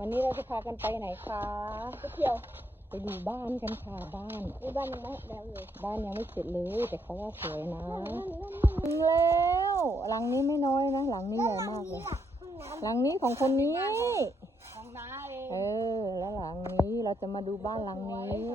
วันนี้เราจะพากันไปไหนคะไปเที่ยว ไปดูบ้านกันค่ะบ้านในบ้านยังไม่แล้วเลยบ้านยังไม่เสร็จเลย แต่เขาว่าสวยนะนั่นนั่นนั่นถึงแล้วหลังนี้ไม่น้อยนะหลังนี้ใหญ่มากเลยหลังนี้ของคนนี้ ของน้าเองเออแล้วหลังนี้เราจะมาดูบ้านหลังนี้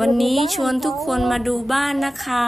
วันนี้ชวนทุกคนมาดูบ้านนะคะ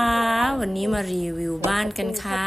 วันนี้มารีวิวบ้านกันค่ะ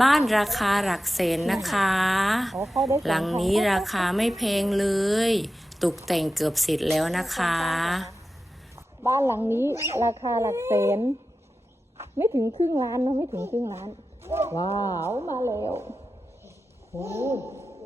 บ้านราคาหลักแสนนะคะอ๋อเข้าได้สอหลังนี้ห้อราคาไม่แพงเลย ตกแต่งเกือบเสร็จแล้วนะคะ บ้านหลังนี้ราคาหลักแสน ไม่ถึงครึ่งล้านนะไม่ถึงครึ่งล้าน ว้าวมาแล้วโอ้ย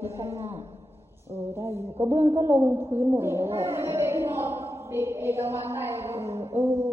นี่ข้างหน้าเออได้อยู่กระเบื้องก็ลงพื้นหมดเลยอะเออเออ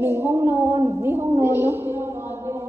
หนึ่งห้องนอน นี่ห้องนอนเนาะ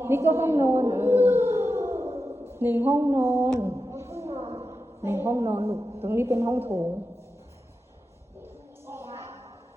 นี่ก็ห้องนอนเออหนึ่งห้องนอนหนึ่งห้องนอนลูกตรงนี้เป็นห้องโถง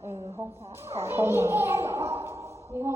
เออห้องพักขอเข้ามา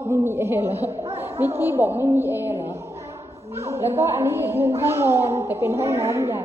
ไม่มีแอร์เหรอมิกกี้บอกไม่มีแอร์เหรอแล้วก็อันนี้อีกหนึ่งห้องนอนแต่เป็นห้องน้ำใหญ่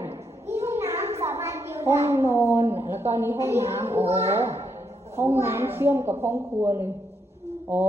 นี่ห้องน้ำสามารถยืนห้องนอนแล้วก็อันนี้ห้องน้ำอ๋อห้องน้ำเชื่อมกับห้องครัวเลย อ๋อ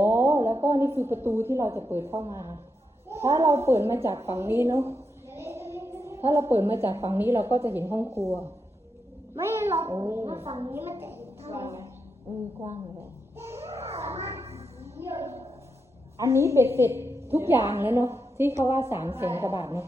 แล้วก็นี่คือประตูที่เราจะเปิดเข้ามา ถ้าเราเปิดมาจากฝั่งนี้เนาะ ถ้าเราเปิดมาจากฝั่งนี้เราก็จะเห็นห้องครัว ไม่หรอกโอ้มาฝั่งนี้มันจะเห็นเท่าไหร่เออกว้างเลยอันนี้เบ็ดเสร็จทุกอย่างแล้วเนาะที่เขาว่าสามแสนกว่าบาทเนาะ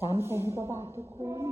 สามแสนกว่าบาททุกคน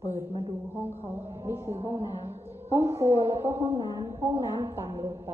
เปิดมาดูห้องเขา นี่คือห้องน้ำ ห้องครัวแล้วก็ห้องน้ำห้องน้ำต่ำลงไป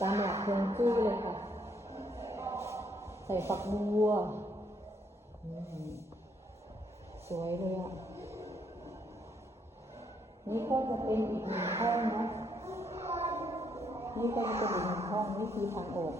ตามหลักเพิงจุ้ยเลยค่ะ ใส่ฝักบัวสวยเลยอะนี่ก็จะเป็นอีกหนึ่งห้องนะนี่ก็จะเป็นอีกหนึ่งห้องนี่คือทางออก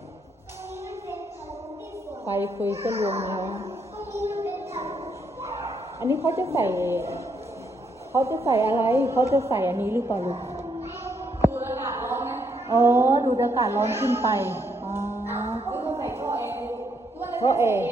ไฟเฟยก็รวมแล้วนะอันนี้เขาจะใส่ เขาจะใส่อะไร เขาจะใส่อันนี้หรือเปล่าลูกดูอากาศร้อนนะอ๋อ ดูอากาศร้อนขึ้นไป อ๋อท่อแอร์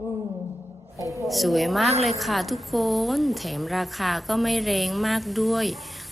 อืมใส่ท่อแอร์สวยมากเลยค่ะทุกคน แถมราคาก็ไม่แรงมากด้วย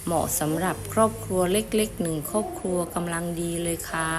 เหมาะสำหรับครอบครัวเล็กๆหนึ่งครอบครัวกำลังดีเลยค่ะ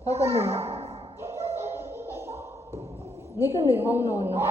เขาก็หนึ่งนี่ก็หนึ่งห้องนอนเนาะ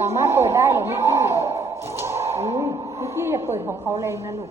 สามารถเปิดได้เหรอมิกกี้อุ้ยมิกกี้อย่าเปิดของเขาแรงนะลูก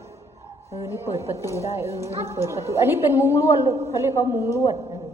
เออ นี่เปิดประตูได้ เออ นี่เปิดประตู อันนี้เป็นมุ้งลวดลูกเขาเรียกว่ามุ้งลวดเออ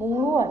มุ้งลวด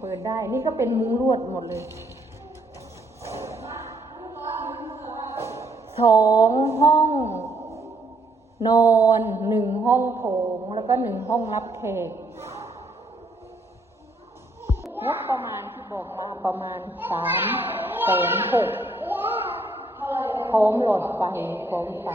เปิดได้ นี่ก็เป็นมุ้งลวดหมดเลย สองห้อง นอนหนึ่งห้องโถง แล้วก็หนึ่งห้องรับแขก งบประมาณที่บอกมาประมาณสามแสนหกพร้อมหลอดไฟพร้อมไฟ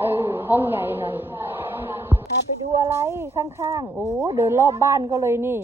เออห้องใหญ่หน่อยมาไปดูอะไรข้างๆ โอ้ เดินรอบบ้านก็เลยนี่